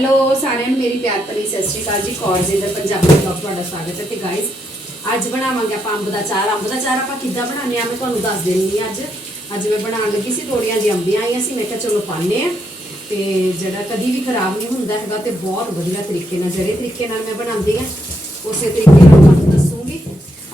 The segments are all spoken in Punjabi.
ਹੈਲੋ ਸਾਰਿਆਂ ਨੂੰ ਮੇਰੀ ਪਿਆਰ ਭਰੀ ਸਤਿ ਸ਼੍ਰੀ ਅਕਾਲ ਜੀ ਕੌਰਜ਼ੇ ਦਾ ਪੰਜਾਬੀ ਬਲੌਗ ਤੁਹਾਡਾ ਸਵਾਗਤ ਹੈ ਤੇ ਗਾਇਸ ਅੱਜ ਬਣਾਵਾਂਗੇ ਆਪਾਂ ਅੰਬ ਦਾ ਚਾਰ। ਅੰਬ ਦਾ ਚਾਰ ਆਪਾਂ ਕਿੱਦਾਂ ਬਣਾਉਂਦੇ ਆ ਮੈਂ ਤੁਹਾਨੂੰ ਦੱਸ ਦਿੰਦੀ ਅੱਜ। ਅੱਜ ਮੈਂ ਬਣਾਉਣ ਲੱਗੀ ਸੀ ਥੋੜੀਆਂ ਜਿਹੀ ਅੰਬੀਆਂ ਆਈਆਂ ਸੀ, ਮੈਂ ਕਿਹਾ ਚਲੋ ਪਾਣੇ ਆ ਤੇ ਜਿਹੜਾ ਕਦੀ ਵੀ ਖਰਾਬ ਨਹੀਂ ਹੁੰਦਾ ਹੈਗਾ ਤੇ ਬਹੁਤ ਵਧੀਆ ਤਰੀਕੇ ਨਾਲ ਜਿਹੜੇ ਤਰੀਕੇ ਨਾਲ ਮੈਂ ਬਣਾਉਂਦੀ ਆ ਉਸੇ ਤਰੀਕੇ ਨਾਲ ਤੁਹਾਨੂੰ ਦੱਸੂਗੀ।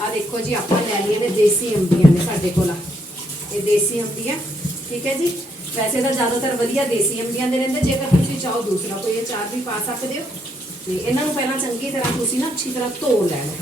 ਆ ਦੇਖੋ ਜੀ, ਆਪਾਂ ਲੈ ਲਈਆਂ ਨੇ ਦੇਸੀ ਅੰਬੀਆਂ ਨੇ ਸਾਡੇ ਕੋਲ। ਇਹ ਦੇਸੀ ਅੰਬੀਆਂ, ਠੀਕ ਹੈ ਜੀ? ਵੈਸੇ ਤਾਂ ਜ਼ਿਆਦਾਤਰ ਵਧੀਆ ਦੇਸੀ ਅੰਬੀਆਂ ਦੇ ਰਹਿੰਦੇ, ਜੇਕਰ ਤੁਸੀਂ ਚਾਹੋ ਦੂਸਰਾ, ਕੋਈ ਅਚਾਰ ਵੀ ਪਾ ਸਕਦੇ ਹੋ। ਤੇ ਇਹਨਾਂ ਨੂੰ ਪਹਿਲਾਂ ਚੰਗੀ ਤਰ੍ਹਾਂ ਤੁਸੀਂ ਨਾ ਅੱਛੀ ਤਰ੍ਹਾਂ ਧੋ ਲੈਣਾ।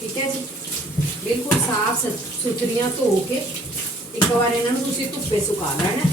ਠੀਕ ਹੈ ਜੀ? ਬਿਲਕੁਲ ਸਾਫ਼ ਸੁ- ਸੁਥਰੀਆਂ ਧੋ ਕੇ ਇੱਕ ਵਾਰ ਇਹਨਾਂ ਨੂੰ ਤੁਸੀਂ ਧੁੱਪੇ ਸੁਕਾ ਲੈਣਾ।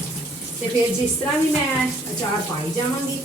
ਤੇ ਫਿਰ ਜਿਸ ਤਰ੍ਹਾਂ ਵੀ ਮੈਂ ਅਚਾਰ ਪਾਈ ਜਾਵਾਂਗੀ,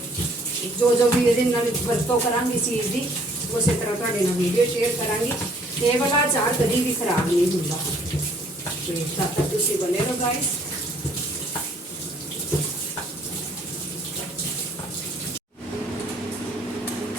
ਜੋ ਜੋ ਵੀ ਇਹਦੇ ਨਾਲ ਵਰਤੋਂ ਕਰਾਂਗੀ ਚੀਜ਼ ਦੀ, ਉਸੇ ਤਰ੍ਹਾਂ ਤੁਹਾਡੇ ਨਾਲ ਵੀਡੀਓ ਸ਼ੇਅਰ ਕਰਾਂਗੀ। ਤੇ ਇਹ ਵਾਲਾ ਅਚਾਰ ਕਦੀ ਵੀ ਖਰਾਬ ਨਹੀਂ ਹੁੰਦਾ। ਤੇ ਤਦ ਤੱਕ ਤੁਸੀਂ ਬਨੇ ਰਹੋ ਗਾਇਸ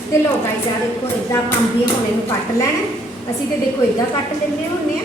ਤੇ ਲੋ ਗਾਇਸ ਆ ਦੇਖੋ ਇਦਾਂ ਪੰਪੀਆਂ ਹੁਣ ਇਹਨੂੰ ਕੱਟ ਲੈਣਾ ਅਸੀਂ ਤੇ ਦੇਖੋ ਇਦਾਂ ਕੱਟ ਲੈਂਦੇ ਹੁੰਨੇ ਆ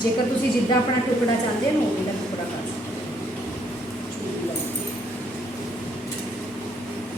ਜੇਕਰ ਤੁਸੀਂ ਜਿੱਦਾਂ ਆਪਣਾ ਟੁਕੜਾ ਚਾਹੁੰਦੇ ਹੋ, ਉਵੇਂ ਟੁਕੜਾ ਕਰ ਸਕਦੇ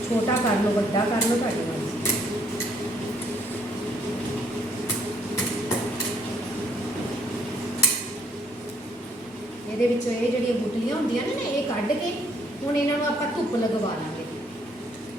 ਛੋਟਾ ਕਰ ਲਓ, ਵੱਡਾ ਕਰ ਲਓ ਤੁਹਾਡੇ ਵਾਸਤੇ ਇਹਦੇ ਵਿੱਚ ਇਹ ਜਿਹੜੀਆਂ ਗੁਟਲੀਆਂ ਹੁੰਦੀਆਂ ਨੇ ਨਾ, ਇਹ ਕੱਢ ਕੇ ਹੁਣ ਇਹਨਾਂ ਨੂੰ ਆਪਾਂ ਧੁੱਪ ਲਗਵਾ ਲਾਂਗੇ।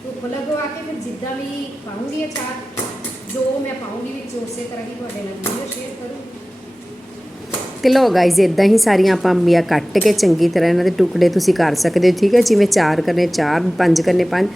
ਧੁੱਪ ਲਗਵਾ ਕੇ ਫਿਰ ਜਿੱਦਾਂ ਵੀ ਪਾਉਂਗੀ ਅਚਾਰ, ਜੋ ਮੈਂ ਪਾਉਂਗੀ ਵਿੱਚ ਉਸੇ ਤਰ੍ਹਾਂ ਹੀ ਤੁਹਾਡੇ ਨਾਲ ਵੀਡੀਓ ਸ਼ੇਅਰ ਕਰੂੰ ਤੇ ਲੋ ਗਾਈਜ਼ ਇਦਾਂ ਹੀ ਸਾਰੀਆਂ ਆਪਾਂ ਅੰਬੀਆਂ ਕੱਟ ਕੇ ਚੰਗੀ ਤਰ੍ਹਾਂ ਇਹਨਾਂ ਦੇ ਟੁਕੜੇ ਤੁਸੀਂ ਕਰ ਸਕਦੇ ਹੋ, ਠੀਕ ਹੈ? ਜਿਵੇਂ ਚਾਰ ਕਰਨੇ ਚਾਰ, ਪੰਜ ਕਰਨੇ ਪੰਜ,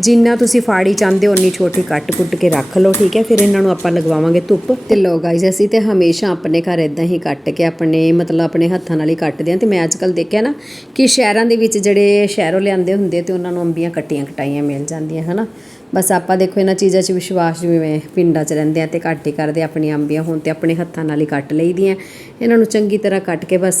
ਜਿੰਨਾ ਤੁਸੀਂ ਫਾੜੀ ਚਾਹੁੰਦੇ ਹੋ ਉਨੀ ਛੋਟੀ ਕੱਟ ਕੁੱਟ ਕੇ ਰੱਖ ਲਓ, ਠੀਕ ਹੈ? ਫਿਰ ਇਹਨਾਂ ਨੂੰ ਆਪਾਂ ਲਗਵਾਵਾਂਗੇ ਧੁੱਪ। ਤੇ ਲੋ ਗਾਈਜ਼ ਅਸੀਂ ਤੇ ਹਮੇਸ਼ਾ ਆਪਣੇ ਘਰ ਇਦਾਂ ਹੀ ਕੱਟ ਕੇ ਆਪਣੇ, ਮਤਲਬ ਆਪਣੇ ਹੱਥਾਂ ਨਾਲ ਹੀ ਕੱਟਦੇ ਹਾਂ। ਤੇ ਮੈਂ ਅੱਜ ਕੱਲ ਦੇਖਿਆ ਨਾ ਕਿ ਸ਼ਹਿਰਾਂ ਦੇ ਵਿੱਚ ਜਿਹੜੇ ਸ਼ਹਿਰੋਂ ਲਿਆਂਦੇ ਹੁੰਦੇ ਤੇ ਉਹਨਾਂ ਨੂੰ ਅੰਬੀਆਂ ਕੱਟੀਆਂ ਕਟਾਈਆਂ ਮਿਲ ਜਾਂਦੀਆਂ, ਹਨਾ? ਬਸ ਆਪਾਂ ਦੇਖੋ ਇਹਨਾਂ ਚੀਜ਼ਾਂ 'ਚ ਵਿਸ਼ਵਾਸ ਜਿਵੇਂ ਪਿੰਡਾਂ 'ਚ ਰਹਿੰਦੇ ਆ ਤੇ ਘੱਟ ਹੀ ਕਰਦੇ ਆਪਣੀਆਂ ਅੰਬੀਆਂ ਹੋਣ ਤੇ ਆਪਣੇ ਹੱਥਾਂ ਨਾਲ ਹੀ ਕੱਟ ਲਈਦੀਆਂ। ਇਹਨਾਂ ਨੂੰ ਚੰਗੀ ਤਰ੍ਹਾਂ ਕੱਟ ਕੇ ਬਸ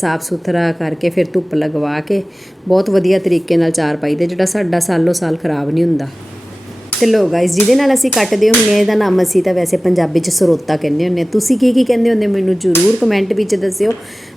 ਸਾਫ਼ ਸੁਥਰਾ ਕਰਕੇ ਫਿਰ ਧੁੱਪ ਲਗਵਾ ਕੇ ਬਹੁਤ ਵਧੀਆ ਤਰੀਕੇ ਨਾਲ ਚਾਰ ਪਾਈ ਦੇ, ਜਿਹੜਾ ਸਾਡਾ ਸਾਲੋ ਸਾਲ ਖਰਾਬ ਨਹੀਂ ਹੁੰਦਾ। ਤੇ ਲੋ ਗਾਇਸ ਜਿਹਦੇ ਨਾਲ ਅਸੀਂ ਕੱਟਦੇ ਹੁੰਨੇ ਆ, ਇਹਦਾ ਨਾਮ ਅਸੀਂ ਤਾਂ ਵੈਸੇ ਪੰਜਾਬੀ 'ਚ ਸਰੋਤਾ ਕਹਿੰਦੇ ਹੁੰਨੇ ਆ। ਤੁਸੀਂ ਕੀ ਕੀ ਕਹਿੰਦੇ ਹੁੰਦੇ? ਮੈਨੂੰ ਜਰੂਰ ਕਮੈਂਟ ਵਿੱਚ ਦੱਸਿਓ।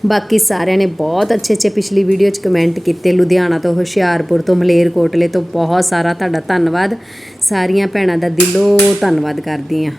ਬਾਕੀ ਸਾਰਿਆਂ ਨੇ ਬਹੁਤ ਅੱਛੇ ਅੱਛੇ ਪਿਛਲੀ ਵੀਡੀਓ 'ਚ ਕਮੈਂਟ ਕੀਤੇ। ਲੁਧਿਆਣਾ ਤੋਂ, ਹੁਸ਼ਿਆਰਪੁਰ ਤੋਂ, ਮਲੇਰਕੋਟਲੇ ਤੋਂ ਬਹੁਤ ਸਾਰਾ ਤੁਹਾਡਾ ਧੰਨਵਾਦ। ਸਾਰੀਆਂ ਭੈਣਾਂ ਦਾ ਦਿਲੋਂ ਧੰਨਵਾਦ ਕਰਦੀ ਆ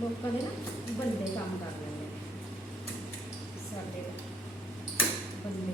ਲੋਕਾਂ ਦੇ ਨਾ ਬੰਦੇ ਕੰਮ ਕਰ ਲੈਂਦੇ ਨੇ ਸਾਡੇ ਬੰਦੇ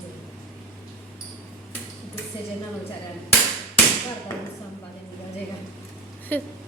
ਗੁੱਸੇ ਜਿਹਨਾਂ ਨੂੰ ਵਿਚਾਰਿਆਂ ਨੂੰ ਘਰ ਦਾ ਗੁੱਸਾ ਬਾਰੇ ਨਿਕਲ ਜਾਏਗਾ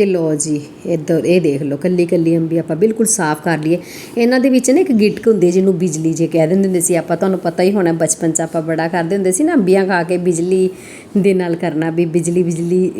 ਤੇ ਲੋ ਜੀ, ਇੱਧਰ ਇਹ ਦੇਖ ਲਓ ਕੱਲੀ ਕੱਲੀ ਅੰਬੀ ਆਪਾਂ ਬਿਲਕੁਲ ਸਾਫ਼ ਕਰ ਲਈਏ। ਇਹਨਾਂ ਦੇ ਵਿੱਚ ਨਾ ਇੱਕ ਗਿਟਕ ਹੁੰਦੀ ਹੈ, ਜਿਹਨੂੰ ਬਿਜਲੀ ਜੇ ਕਹਿ ਦਿੰਦੇ ਹੁੰਦੇ ਸੀ। ਆਪਾਂ ਤੁਹਾਨੂੰ ਪਤਾ ਹੀ ਹੋਣਾ, ਬਚਪਨ 'ਚ ਆਪਾਂ ਬੜਾ ਕਰਦੇ ਹੁੰਦੇ ਸੀ ਨਾ, ਅੰਬੀਆਂ ਖਾ ਕੇ ਬਿਜਲੀ ਦੇ ਨਾਲ ਕਰਨਾ, ਵੀ ਬਿਜਲੀ ਬਿਜਲੀ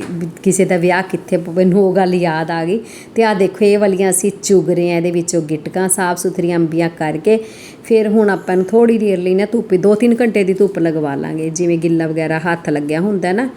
ਕਿਸੇ ਦਾ ਵਿਆਹ ਕਿੱਥੇ ਪਵੇ ਉਹ ਗੱਲ ਯਾਦ ਆ ਗਈ। ਤੇ ਆ ਦੇਖੋ, ਇਹ ਵਾਲੀਆਂ ਅਸੀਂ ਚੁਗ ਰਹੇ ਆ, ਇਹਦੇ ਵਿੱਚੋਂ ਗਿਟਕਾਂ ਸਾਫ਼ ਸੁਥਰੀਆਂ ਅੰਬੀਆਂ ਕਰਕੇ। ਫਿਰ ਹੁਣ ਆਪਾਂ ਨੂੰ ਥੋੜੀ ਦੇਰ ਲਈ ਨਾ ਧੁੱਪੇ 2-3 ਘੰਟੇ ਦੀ ਧੁੱਪ ਲਗਵਾ ਲਾਂਗੇ। ਜਿਵੇਂ ਗਿੱਲਾ ਵਗੈਰਾ ਹੱਥ ਲੱਗਿਆ ਹੁੰਦਾ ਨਾ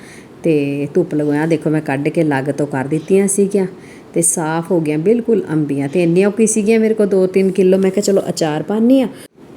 ਤੇ ਧੁੱਪ ਲਗਵਾਇਆ ਦੇਖੋ ਮੈਂ ਕੱਢ ਕੇ ਲੱਗ ਤੋਂ ਕਰ ਦਿੱਤੀਆਂ ਸੀਗੀਆਂ ਤੇ ਸਾਫ਼ ਹੋ ਗਿਆ ਬਿਲਕੁਲ ਅੰਬੀਆਂ ਤੇ ਇੰਨੀਆਂ ਕੀ ਸੀਗੀਆਂ ਮੇਰੇ ਕੋਲ 2-3 ਕਿਲੋ, ਮੈਂ ਕਿਹਾ ਚਲੋ ਅਚਾਰ ਪਾਣੀ ਆ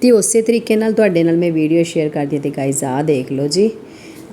ਤੇ ਉਸੇ ਤਰੀਕੇ ਨਾਲ ਤੁਹਾਡੇ ਨਾਲ ਮੈਂ ਵੀਡੀਓ ਸ਼ੇਅਰ ਕਰਦੀ ਤੇ ਗਾਇਜ਼ ਆ ਦੇਖ ਲਓ ਜੀ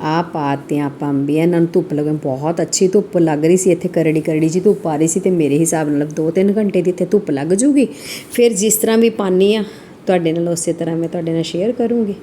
ਆ ਪਾਤੀਆਂ ਆਪਾਂ ਅੰਬੀਆਂ, ਇਹਨਾਂ ਨੂੰ ਧੁੱਪ ਲਗਾ ਬਹੁਤ ਅੱਛੀ ਧੁੱਪ ਲੱਗ ਰਹੀ ਸੀ, ਇੱਥੇ ਕਰੜੀ ਕਰੜੀ ਜੀ ਧੁੱਪ ਆ ਰਹੀ ਸੀ ਤੇ ਮੇਰੇ ਹਿਸਾਬ ਨਾਲ 2-3 ਘੰਟੇ ਦੀ ਇੱਥੇ ਧੁੱਪ ਲੱਗ ਜੂਗੀ, ਫਿਰ ਜਿਸ ਤਰ੍ਹਾਂ ਵੀ ਪਾਣੀ ਆ ਤੁਹਾਡੇ ਨਾਲ ਉਸੇ ਤਰ੍ਹਾਂ ਮੈਂ ਤੁਹਾਡੇ ਨਾਲ ਸ਼ੇਅਰ ਕਰੂੰਗੀ।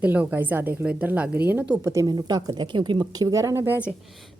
ਤੇ ਲੋ ਗਾਇਸ ਆ ਦੇਖ ਲਓ, ਇੱਧਰ ਲੱਗ ਰਹੀ ਹੈ ਨਾ ਧੁੱਪ ਤੇ ਮੈਨੂੰ ਢੱਕਦਾ ਕਿਉਂਕਿ ਮੱਖੀ ਵਗੈਰਾ ਨਾ ਬਹਿ ਜੇ।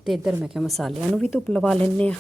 ਤੇ ਇੱਧਰ ਮੈਂ ਕਿਹਾ, ਮਸਾਲਿਆਂ ਨੂੰ ਵੀ ਧੁੱਪ ਲਵਾ ਲੈਂਦੇ ਆ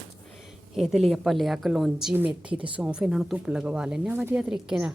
ਇਹਦੇ ਲਈ ਆਪਾਂ ਲਿਆ ਕਲੌਂਜੀ, ਮੇਥੀ ਤੇ ਸੌਂਫ, ਇਹਨਾਂ ਨੂੰ ਧੁੱਪ ਲਗਵਾ ਲੈਂਦੇ ਆ ਵਧੀਆ ਤਰੀਕੇ ਨਾਲ।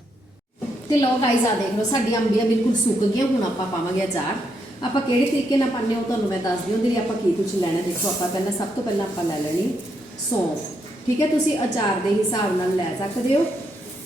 ਤੇ ਲੋ ਗਾਈਜ਼ ਆ ਦੇਖ ਲਓ, ਸਾਡੀਆਂ ਅੰਬੀਆਂ ਬਿਲਕੁਲ ਸੁੱਕ ਗਈਆਂ, ਹੁਣ ਆਪਾਂ ਪਾਵਾਂਗੇ ਅਚਾਰ। ਆਪਾਂ ਕਿਹੜੇ ਤਰੀਕੇ ਨਾਲ ਪਾਉਂਦੇ ਹਾਂ ਉਹ ਤੁਹਾਨੂੰ ਮੈਂ ਦੱਸਦੀ ਹਾਂ ਉਹਦੇ ਲਈ ਆਪਾਂ ਕੀ ਕੁਝ ਲੈਣਾ, ਦੇਖੋ ਆਪਾਂ ਪਹਿਲਾਂ ਸਭ ਤੋਂ ਪਹਿਲਾਂ ਆਪਾਂ ਲੈ ਲੈਣੀ ਸੌਂਫ। ਠੀਕ ਹੈ, ਤੁਸੀਂ ਅਚਾਰ ਦੇ ਹਿਸਾਬ ਨਾਲ ਲੈ ਸਕਦੇ ਹੋ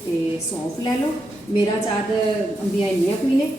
ਤੇ ਸੌਂਫ ਲੈ ਲਓ। ਮੇਰਾ ਅਚਾਰ ਅੰਬੀਆਂ ਇੰਨੀਆਂ ਕੋਈ ਨੇ।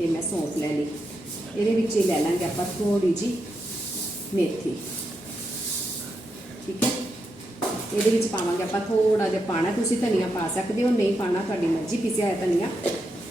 ਤੇ ਮੈਂ ਸੌਂਫ ਲੈ ਲਈ। ਇਹਦੇ ਵਿੱਚ ਹੀ ਲੈ ਲਾਂਗੇ ਆਪਾਂ ਥੋੜੀ ਜੀ ਮੇਥੀ। ਠੀਕ ਹੈ? ਇਹਦੇ ਵਿੱਚ ਪਾਵਾਂਗੇ ਆਪਾਂ ਥੋੜਾ ਜਿਹਾ ਪਾਣਾ। ਤੁਸੀਂ ਧਨੀਆ ਪਾ ਸਕਦੇ ਹੋ, ਨਹੀਂ ਪਾਣਾ ਤੁਹਾਡੀ ਮਰਜ਼ੀ ਪਿਸਿਆ ਹੋਇਆ ਧਨੀਆ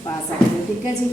ਪਾ ਸਕਦੇ ਹੋ। ਠੀਕ ਹੈ ਜੀ?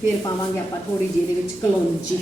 ਫਿਰ ਪਾਵਾਂਗੇ ਆਪਾਂ ਥੋੜੀ ਜਿਹੀ ਇਹਦੇ ਵਿੱਚ ਕਲੌਂਜੀ।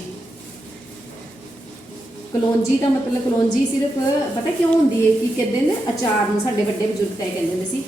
ਕਲੌਂਜੀ ਦਾ ਮਤਲਬ ਕਲੌਂਜੀ ਸਿਰਫ ਪਤਾ ਕਿਉਂ ਹੁੰਦੀ ਹੈ? ਕਿ ਕਹਿੰਦੇ ਨੇ? ਅਚਾਰ ਨੂੰ ਸਾਡੇ ਵੱਡੇ ਬਜ਼ੁਰਗ ਤਾਂ ਇਹ ਕਹਿੰਦੇ ਹੁੰਦੇ ਸੀ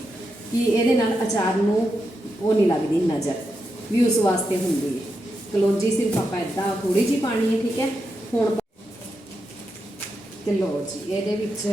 ਕਿ ਇਹਦੇ ਨਾਲ ਅਚਾਰ ਨੂੰ ਉਹ ਨਹੀਂ ਲੱਗਦੀ ਨਜ਼ਰ। ਵੀ ਉਸ ਵਾਸਤੇ ਹੁੰਦੀ ਹੈ। ਕਲੌਂਜੀ ਸਿਰਫ ਆਪਾਂ ਇਦਾਂ ਥੋੜੀ ਜਿਹੀ ਪਾਣੀ ਹੈ, ਠੀਕ ਹੈ? ਹੁਣ ਤੇ ਲੋ ਜੀ, ਇਹਦੇ ਵਿੱਚ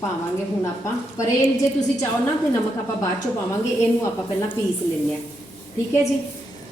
ਪਾਵਾਂਗੇ ਹੁਣ ਆਪਾਂ। ਪਰ ਇਹ ਜੇ ਤੁਸੀਂ ਚਾਹੋ ਨਾ ਕਿ ਨਮਕ ਆਪਾਂ ਬਾਅਦ ਚੋਂ ਪਾਵਾਂਗੇ, ਇਹਨੂੰ ਆਪਾਂ ਪਹਿਲਾਂ ਪੀਸ ਲੈਂਦੇ ਆ ਠੀਕ ਹੈ ਜੀ?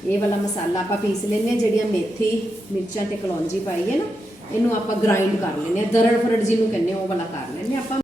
ਇਹ ਵਾਲਾ ਮਸਾਲਾ ਆਪਾਂ ਪੀਸ ਲੈਂਦੇ ਆ ਜਿਹੜੀਆਂ ਮੇਥੀ, ਮਿਰਚਾਂ ਤੇ ਕਲੌਂਜੀ ਪਾਈ ਹੈ ਨਾ, ਇਹਨੂੰ ਆਪਾਂ ਗ੍ਰਾਈਂਡ ਕਰ ਲੈਂਦੇ ਆ ਦਰੜ ਫਰੜ ਜਿਹਨੂੰ ਕਹਿੰਦੇ ਆ ਉਹ ਵਾਲਾ ਕਰ ਲੈਂਦੇ ਆ ਆਪਾਂ।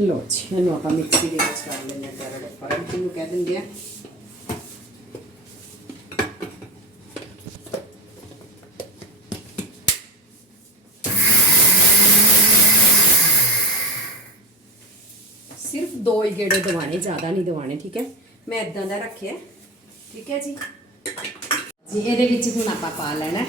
ਲੋ ਜੀ, ਇਹਨੂੰ ਆਪਾਂ ਮਿਕਸੀ ਦੇ ਵਿੱਚ ਕਰ ਲੈਂਦੇ ਆ ਦਰੜ ਫਰੜ ਜਿਹਨੂੰ ਕਹਿ ਦਿੰਦੇ ਆ? ਸਿਰਫ ਦੋ ਹੀ ਗੇੜੇ ਦਵਾਣੇ ਜ਼ਿਆਦਾ ਨਹੀਂ ਦਵਾਣੇ ਠੀਕ ਹੈ? ਮੈਂ ਇਦਾਂ ਦਾ ਰੱਖਿਆ, ਠੀਕ ਹੈ ਜੀ? ਜੀ, ਇਹਦੇ ਵਿੱਚ ਹੁਣ ਆਪਾਂ ਪਾ ਲੈਣਾ।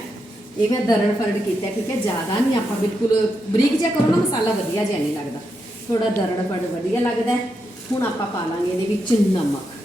ਇਹ ਮੈਂ ਦਰੜ ਫਰੜ ਕੀਤਾ, ਠੀਕ ਹੈ? ਜ਼ਿਆਦਾ ਨਹੀਂ, ਆਪਾਂ ਬਿਲਕੁਲ ਬਰੀਕ ਜਿਹਾ ਕਰੋ ਨਾ, ਮਸਾਲਾ ਵਧੀਆ ਜਿਹਾ ਨਹੀਂ ਲੱਗਦਾ। ਥੋੜਾ ਦਰੜ ਬੜ ਵਧੀਆ ਲੱਗਦਾ ਹੁਣ ਆਪਾਂ ਪਾ ਲਾਂਗੇ ਇਹਦੇ ਵਿੱਚ ਨਮਕ।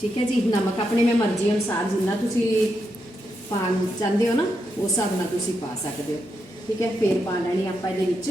ਠੀਕ ਹੈ ਜੀ, ਨਮਕ ਆਪਣੇ ਮੈਂ ਮਰਜ਼ੀ ਅਨੁਸਾਰ ਜਿੰਨਾ ਤੁਸੀਂ ਪਾਣ ਚਾਹੁੰਦੇ ਹੋ ਨਾ, ਉਸ ਹਿਸਾਬ ਨਾਲ ਤੁਸੀਂ ਪਾ ਸਕਦੇ ਹੋ। ਠੀਕ ਹੈ, ਫੇਰ ਪਾ ਲੈਣੀ ਆਪਾਂ ਇਹਦੇ ਵਿੱਚ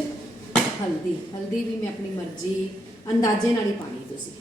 ਹਲਦੀ। ਹਲਦੀ ਵੀ ਮੈਂ ਆਪਣੀ ਮਰਜ਼ੀ ਅੰਦਾਜ਼ੇ ਨਾਲ ਹੀ ਪਾਣੀ ਤੁਸੀਂ।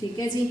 ਠੀਕ ਹੈ ਜੀ,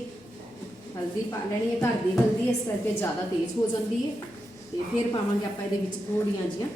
ਹਲਦੀ ਪਾ ਲੈਣੀ ਹੈ, ਘਰ ਦੀ ਹਲਦੀ ਇਸ ਕਰਕੇ ਜ਼ਿਆਦਾ ਤੇਜ਼ ਹੋ ਜਾਂਦੀ ਹੈ। ਤੇ ਫਿਰ ਪਾਵਾਂਗੇ ਆਪਾਂ ਇਹਦੇ ਵਿੱਚ ਥੋੜੀਆਂ ਜੀਆਂ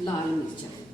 ਲਾਲ ਮਿਰਚਾਂ।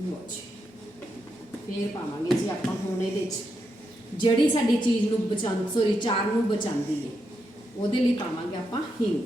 ਲਓ ਜੀ ਫਿਰ ਪਾਵਾਂਗੇ ਜੀ ਆਪਾਂ ਹੁਣ ਇਹਦੇ ਵਿੱਚ ਜਿਹੜੀ ਸਾਡੀ ਚੀਜ਼ ਨੂੰ ਬਚਾਉਂ ਸੋਰੀ ਚਾਰ ਨੂੰ ਬਚਾਉਂਦੀ ਹੈ ਉਹਦੇ ਲਈ ਪਾਵਾਂਗੇ ਆਪਾਂ ਹਿੰਗ।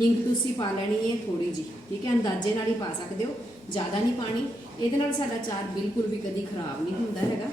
ਹਿੰਗ ਤੁਸੀਂ ਪਾ ਲੈਣੀ ਹੈ ਥੋੜੀ ਜੀ ਠੀਕ ਹੈ? ਅੰਦਾਜ਼ੇ ਨਾਲ ਹੀ ਪਾ ਸਕਦੇ ਹੋ, ਜ਼ਿਆਦਾ ਨਹੀਂ ਪਾਣੀ। ਇਹਦੇ ਨਾਲ ਸਾਡਾ ਚਾਰ ਬਿਲਕੁਲ ਵੀ ਕਦੀ ਖਰਾਬ ਨਹੀਂ ਹੁੰਦਾ ਹੈਗਾ।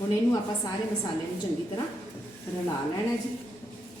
ਹੁਣ ਇਹਨੂੰ ਆਪਾਂ ਸਾਰੇ ਮਸਾਲੇ ਨੂੰ ਚੰਗੀ ਤਰ੍ਹਾਂ ਰਲਾ ਲੈਣਾ ਜੀ।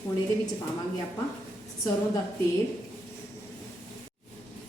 ਹੁਣ ਇਹਦੇ ਵਿੱਚ ਪਾਵਾਂਗੇ ਆਪਾਂ ਸਰੋਂ ਦਾ ਤੇਲ।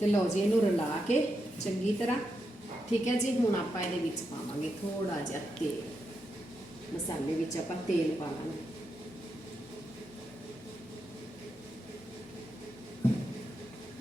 ਤੇ ਲਓ ਜੀ, ਇਹਨੂੰ ਰਲਾ ਕੇ ਚੰਗੀ ਤਰ੍ਹਾਂ, ਠੀਕ ਹੈ ਜੀ, ਹੁਣ ਆਪਾਂ ਇਹਦੇ ਵਿੱਚ ਪਾਵਾਂਗੇ ਥੋੜਾ ਜਿਹਾ ਤੇਲ। ਮਸਾਲੇ ਵਿੱਚ ਆਪਾਂ ਤੇਲ ਪਾ ਲਾਂਗੇ।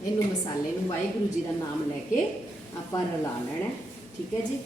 ਇਹਨੂੰ ਮਸਾਲੇ ਨੂੰ ਵਾਹਿਗੁਰੂ ਜੀ ਦਾ ਨਾਮ ਲੈ ਕੇ ਆਪਾਂ ਰਲਾ ਲੈਣਾ, ਠੀਕ ਹੈ ਜੀ।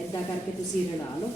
ਇਦਾਂ ਕਰਕੇ ਤੁਸੀਂ ਰਲਾ ਲਓ।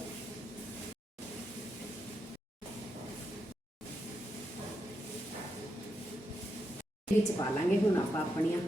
ਵਿੱਚ ਪਾ ਲਾਂਗੇ ਹੁਣ ਆਪਾਂ ਆਪਣੀਆਂ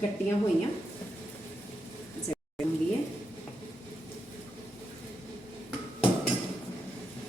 ਕੱਟੀਆਂ ਹੋਈਆਂ। ਜੰਮੀਏ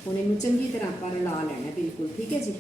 ਹੁਣ ਇਹਨੂੰ ਚੰਗੀ ਤਰ੍ਹਾਂ ਆਪਾਂ ਰਲਾ ਲੈਣਾ ਬਿਲਕੁਲ, ਠੀਕ ਹੈ ਜੀ।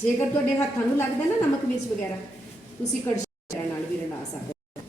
ਜੇਕਰ ਤੁਹਾਡੇ ਹੱਥਾਂ ਨੂੰ ਲੱਗਦਾ ਨਾ ਨਮਕ ਮਿਰਚ ਵਗੈਰਾ, ਤੁਸੀਂ ਕੜਛੀ ਨਾਲ ਵੀ ਰਲਾ ਸਕਦੇ ਹੋ।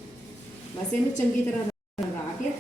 ਬਸ ਇਹਨੂੰ ਚੰਗੀ ਤਰ੍ਹਾਂ ਰਲਾ ਕੇ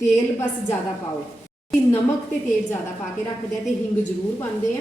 ਤੇਲ ਬਸ ਜ਼ਿਆਦਾ ਪਾਓ। ਕਿ ਨਮਕ ਤੇ ਤੇਲ ਜ਼ਿਆਦਾ ਪਾ ਕੇ ਰੱਖਦੇ ਆ ਤੇ ਹਿੰਗ ਜ਼ਰੂਰ ਪਾਉਂਦੇ ਆ।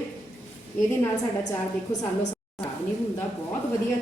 ਇਹਦੇ ਨਾਲ ਸਾਡਾ ਚਾਰ ਦੇਖੋ ਸਾਲੋ ਖਰਾਬ ਨਹੀਂ ਹੁੰਦਾ, ਬਹੁਤ ਵਧੀਆ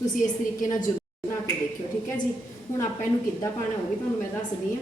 ਤੁਸੀਂ ਇਸ ਤਰੀਕੇ ਨਾਲ ਜ਼ਰੂਰ ਬਣਾ ਕੇ ਦੇਖਿਓ, ਠੀਕ ਹੈ ਜੀ? ਹੁਣ ਆਪਾਂ ਇਹਨੂੰ ਕਿੱਦਾਂ ਪਾਣਾ ਉਹ ਵੀ ਤੁਹਾਨੂੰ ਮੈਂ ਦੱਸਦੀ ਆ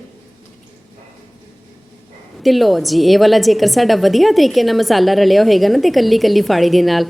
ਤੇ ਲੋ ਜੀ, ਇਹ ਵਾਲਾ ਜੇਕਰ ਸਾਡਾ ਵਧੀਆ ਤਰੀਕੇ ਨਾਲ ਮਸਾਲਾ ਰਲਿਆ ਹੋਏਗਾ ਨਾ ਤੇ ਕੱਲੀ ਕੱਲੀ ਫਾੜੀ ਦੇ ਨਾਲ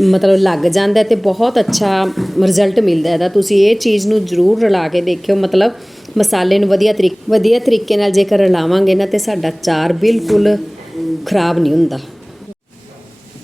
ਮਤਲਬ ਲੱਗ ਜਾਂਦਾ ਤੇ ਬਹੁਤ ਅੱਛਾ ਰਿਜ਼ਲਟ ਮਿਲਦਾ ਇਹਦਾ ਤੁਸੀਂ ਇਹ ਚੀਜ਼ ਨੂੰ ਜ਼ਰੂਰ ਰਲਾ ਕੇ ਦੇਖਿਓ, ਮਤਲਬ ਮਸਾਲੇ ਨੂੰ ਵਧੀਆ ਤਰੀਕੇ ਵਧੀਆ ਤਰੀਕੇ ਨਾਲ ਜੇਕਰ ਰਲਾਵਾਂਗੇ ਨਾ ਤੇ ਸਾਡਾ ਚਾਰ ਬਿਲਕੁਲ ਖਰਾਬ ਨਹੀਂ ਹੁੰਦਾ।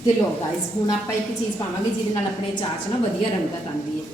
ਤੇ ਲੋ ਗਾਇਸ ਹੁਣ ਆਪਾਂ ਇੱਕ ਚੀਜ਼ ਪਾਵਾਂਗੇ ਜਿਹਦੇ ਨਾਲ ਆਪਣੇ ਚਾਰ 'ਚ ਨਾ ਵਧੀਆ ਰੰਗਤ ਆਉਂਦੀ ਹੈ।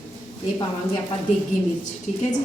ਇਹ ਪਾਵਾਂਗੇ ਆਪਾਂ ਦੇਗੀ ਮਿਰਚ, ਠੀਕ ਹੈ ਜੀ?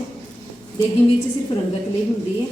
ਦੇਗੀ ਮਿਰਚ ਸਿਰਫ ਰੰਗਤ ਲਈ ਹੁੰਦੀ ਹੈ।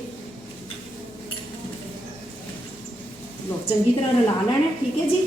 ਲੋ ਚੰਗੀ ਤਰ੍ਹਾਂ ਰਲਾ ਲੈਣਾ, ਠੀਕ ਹੈ ਜੀ?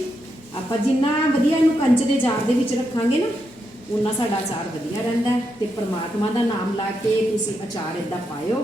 ਆਪਾਂ ਜਿੰਨਾ ਵਧੀਆ ਇਹਨੂੰ ਕੰਚ ਦੇ ਜਾਰ ਦੇ ਵਿੱਚ ਰੱਖਾਂਗੇ ਨਾ ਉਹਨਾਂ ਸਾਡਾ ਅਚਾਰ ਵਧੀਆ ਰਹਿੰਦਾ ਹੈ ਤੇ ਪ੍ਰਮਾਤਮਾ ਦਾ ਨਾਮ ਲਾ ਕੇ ਤੁਸੀਂ ਅਚਾਰ ਇਦਾਂ ਪਾਇਓ।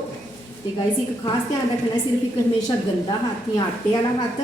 ਤੇ ਗਾਇਸ ਇੱਕ ਖਾਸ ਧਿਆਨ ਰੱਖਣਾ, ਸਿਰਫ ਇੱਕ ਹਮੇਸ਼ਾ ਗੰਦਾ ਹੱਥ ਜਾਂ ਆਟੇ ਵਾਲਾ ਹੱਥ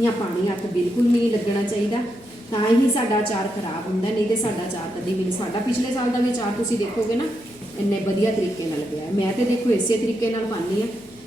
ਜਾਂ ਪਾਣੀ ਹੱਥ ਬਿਲਕੁਲ ਨਹੀਂ ਲੱਗਣਾ ਚਾਹੀਦਾ। ਤਾਂ ਹੀ ਸਾਡਾ ਅਚਾਰ ਖਰਾਬ ਹੁੰਦਾ, ਨਹੀਂ ਤੇ ਸਾਡਾ ਅਚਾਰ ਕਦੀ ਵੀ ਨਹੀਂ। ਸਾਡਾ ਪਿਛਲੇ ਸਾਲ ਦਾ ਵੀ ਅਚਾਰ ਤੁਸੀਂ ਦੇਖੋਗੇ ਨਾ, ਇੰਨੇ ਵਧੀਆ ਤਰੀਕੇ ਨਾਲ ਪਿਆ ਮੈਂ ਤੇ ਦੇਖੋ ਇਸੇ ਤਰੀਕੇ ਨਾਲ ਪਾਉਂਦੀ ਆ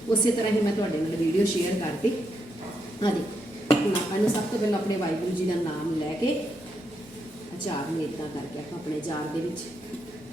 ਉਸੇ ਤਰ੍ਹਾਂ ਹੀ ਮੈਂ ਤੁਹਾਡੇ ਨਾਲ ਵੀਡੀਓ ਸ਼ੇਅਰ ਕਰਤੀ ਹਾਂ ਜੀ ਆਪਾਂ ਨੂੰ ਸਭ ਤੋਂ ਪਹਿਲਾਂ ਆਪਣੇ ਵਾਹਿਗੁਰੂ ਜੀ ਦਾ ਨਾਮ ਲੈ ਕੇ ਅਚਾਰ ਨੂੰ ਇਦਾਂ ਕਰਕੇ ਆਪਾਂ ਆਪਣੇ ਜਾਰ ਦੇ ਵਿੱਚ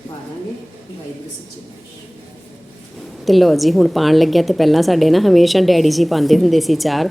ਪਾ ਦਾਂਗੇ ਵਾਹਿਗੁਰੂ ਸੱਚੇ ਪਾਤਸ਼ਾਹ। ਤੇ ਲੋ ਜੀ ਹੁਣ ਪਾਣ ਲੱਗਿਆ ਤੇ ਪਹਿਲਾਂ ਸਾਡੇ ਨਾ ਹਮੇਸ਼ਾ ਡੈਡੀ ਜੀ ਪਾਉਂਦੇ ਹੁੰਦੇ ਸੀ ਚਾਰ।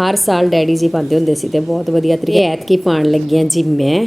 ਹਰ ਸਾਲ ਡੈਡੀ ਜੀ ਪਾਉਂਦੇ ਹੁੰਦੇ ਸੀ ਤੇ ਬਹੁਤ ਵਧੀਆ ਤਰੀਕੇ ਐਤਕੀ ਪਾਣ ਲੱਗਿਆ ਜੀ ਮੈਂ।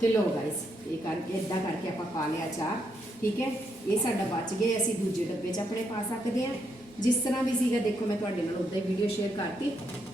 ਤੇ ਲੋ ਗਾਇਸ ਇਹ ਕਰਕੇ ਇਦਾਂ ਕਰਕੇ ਆਪਾਂ ਪਾ ਲਿਆ ਚਾਰ ਠੀਕ ਹੈ? ਇਹ ਸਾਡਾ ਬਚ ਗਿਆ ਅਸੀਂ ਦੂਜੇ ਡੱਬੇ 'ਚ ਆਪਣੇ ਪਾ ਸਕਦੇ ਹਾਂ। ਜਿਸ ਤਰ੍ਹਾਂ ਵੀ ਸੀਗਾ, ਦੇਖੋ ਮੈਂ ਤੁਹਾਡੇ ਨਾਲ ਉਦਾਂ ਹੀ ਵੀਡੀਓ ਸ਼ੇਅਰ ਕਰਤੀ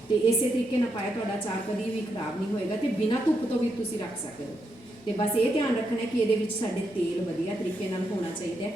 ਤੇ ਇਸੇ ਤਰੀਕੇ ਨਾਲ ਪਾਇਆ, ਤੁਹਾਡਾ ਚਾਰ ਕਦੀ ਵੀ ਖਰਾਬ ਨਹੀਂ ਹੋਏਗਾ ਤੇ ਬਿਨਾਂ ਧੁੱਪ ਤੋਂ ਵੀ ਤੁਸੀਂ ਰੱਖ ਸਕਦੇ ਹੋ। ਤੇ ਬਸ ਇਹ ਧਿਆਨ ਰੱਖਣਾ ਕਿ ਇਹਦੇ ਵਿੱਚ ਸਾਡੇ ਤੇਲ ਵਧੀਆ ਤਰੀਕੇ ਨਾਲ ਹੋਣਾ ਚਾਹੀਦਾ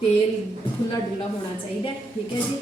ਤੇਲ ਖੁੱਲਾ ਡੁੱਲਾ ਹੋਣਾ ਚਾਹੀਦਾ ਠੀਕ ਹੈ ਜੀ?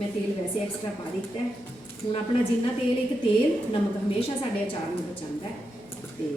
ਮੈਂ ਤੇਲ ਵੈਸੇ ਐਕਸਟਰਾ ਪਾ ਦਿੱਤਾ ਹੁਣ ਆਪਣਾ ਜਿੰਨਾ ਤੇਲ, ਇੱਕ ਤੇਲ ਨਮਕ ਹਮੇਸ਼ਾ ਸਾਡੇ ਅਚਾਰ ਨੂੰ ਬਚਾਉਂਦਾ ਹੈ। ਤੇ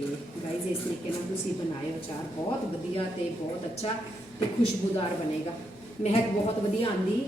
ਗਾਈਜ਼ ਇਸ ਤਰੀਕੇ ਨਾਲ ਤੁਸੀਂ ਬਣਾਇਓ ਅਚਾਰ, ਬਹੁਤ ਵਧੀਆ ਤੇ ਬਹੁਤ ਅੱਛਾ ਤੇ ਖੁਸ਼ਬੂਦਾਰ ਬਣੇਗਾ। ਮਹਿਕ ਬਹੁਤ ਵਧੀਆ ਆਂਦੀ।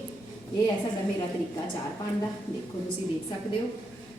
ਇਹ ਹੈ ਸਾਡਾ ਮੇਰਾ ਤਰੀਕਾ ਚਾਰ ਪਾਉਣ ਦਾ। ਦੇਖੋ ਤੁਸੀਂ ਦੇਖ ਸਕਦੇ ਹੋ।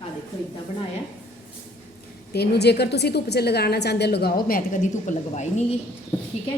ਆ ਦੇਖੋ, ਇਦਾਂ ਬਣਾਇਆ। ਤੇ ਇਹਨੂੰ ਜੇਕਰ ਤੁਸੀਂ ਧੁੱਪ 'ਚ ਲਗਾਉਣਾ ਚਾਹੁੰਦੇ ਹੋ, ਲਗਾਓ। ਮੈਂ ਤਾਂ ਕਦੀ ਧੁੱਪ ਲਗਵਾਈ ਨਹੀਂ ਗੀ ਠੀਕ ਹੈ?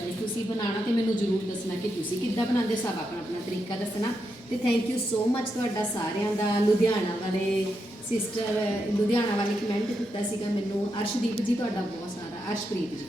ਤੇ ਤੁਸੀਂ ਬਣਾਉਣਾ ਤੇ ਮੈਨੂੰ ਜ਼ਰੂਰ ਦੱਸਣਾ ਕਿ ਤੁਸੀਂ ਕਿੱਦਾਂ ਬਣਾਉਂਦੇ ਸਭ ਆਪਣਾ ਆਪਣਾ ਤਰੀਕਾ ਦੱਸਣਾ। ਤੇ ਥੈਂਕ ਯੂ ਸੋ ਮੱਚ ਤੁਹਾਡਾ ਸਾਰਿਆਂ ਦਾ। ਲੁਧਿਆਣਾ ਵਾਲੇ ਸਿਸਟਰ ਲੁਧਿਆਣਾ ਵਾਲੇ ਕਮੈਂਟ ਕੀਤਾ ਸੀਗਾ ਮੈਨੂੰ। ਅਰਸ਼ਦੀਪ ਜੀ, ਤੁਹਾਡਾ ਬਹੁਤ ਸਾਰਾ। Arshpreet ji.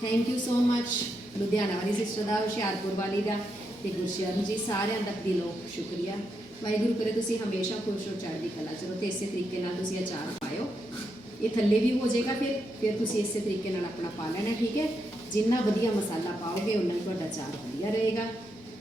Thank you so much Ludhiana ਵਾਲੀ ਸਿਸਟਰ ਦਾ, ਹੁਸ਼ਿਆਰਪੁਰ ਵਾਲੀ ਦਾ। ਤੇ ਗੁਰਸ਼ਰਨ ਜੀ, ਸਾਰਿਆਂ ਦਾ ਦਿਲੋਂ ਸ਼ੁਕਰੀਆ। ਵਾਹਿਗੁਰੂ ਕਰੇ ਤੁਸੀਂ ਹਮੇਸ਼ਾ ਖੁਸ਼ ਹੋ ਚੜ੍ਹਦੀ ਕਲਾ ਚਲੋ ਤੇ ਇਸੇ ਤਰੀਕੇ ਨਾਲ ਤੁਸੀਂ ਅਚਾਰ ਪਾਇਓ। ਇਹ ਥੱਲੇ ਵੀ ਹੋ ਜਾਏਗਾ ਫਿਰ ਫਿਰ ਤੁਸੀਂ ਇਸੇ ਤਰੀਕੇ ਨਾਲ ਆਪਣਾ ਪਾ ਲੈਣਾ, ਠੀਕ ਹੈ? ਜਿੰਨਾ ਵਧੀਆ ਮਸਾਲਾ ਪਾਓਗੇ ਉਨਾ ਹੀ ਤੁਹਾਡਾ ਚਾਰ ਵਧੀਆ ਰਹੇਗਾ।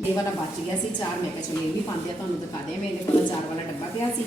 ਇਹ ਵਾਲਾ ਬਚ ਗਿਆ ਸੀ, ਚਾਰ ਮੈਂ ਕਿਹਾ ਚਲੋ ਇਹ ਵੀ ਪਾਉਂਦੇ ਆ, ਤੁਹਾਨੂੰ ਦਿਖਾ ਦਿਆਂ ਮੇਰੇ ਕੋਲ ਚਾਰ ਵਾਲਾ ਡੱਬਾ ਪਿਆ ਸੀ।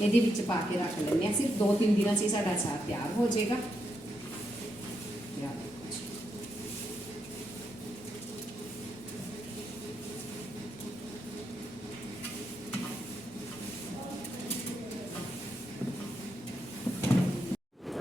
ਇਹਦੇ ਵਿੱਚ ਪਾ ਕੇ ਰੱਖ ਲੈਂਦੇ ਆ ਸਿਰਫ 2-3 ਦਿਨਾਂ 'ਚ ਹੀ ਸਾਡਾ ਅਚਾਰ ਤਿਆਰ ਹੋ ਜਾਏਗਾ।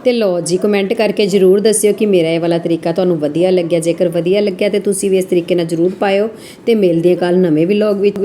ਤੇ ਲਓ ਜੀ ਕਮੈਂਟ ਕਰਕੇ ਜਰੂਰ ਦੱਸਿਓ ਕਿ ਮੇਰਾ ਇਹ ਵਾਲਾ ਤਰੀਕਾ ਤੁਹਾਨੂੰ ਵਧੀਆ ਲੱਗਿਆ। ਜੇਕਰ ਵਧੀਆ ਲੱਗਿਆ ਤੇ ਤੁਸੀਂ ਵੀ ਇਸ ਤਰੀਕੇ ਨਾਲ ਜਰੂਰ ਪਾਇਓ ਤੇ ਮਿਲਦੇ ਹਾਂ ਕੱਲ ਨਵੇਂ ਵਲੌਗ ਵਿੱਚ।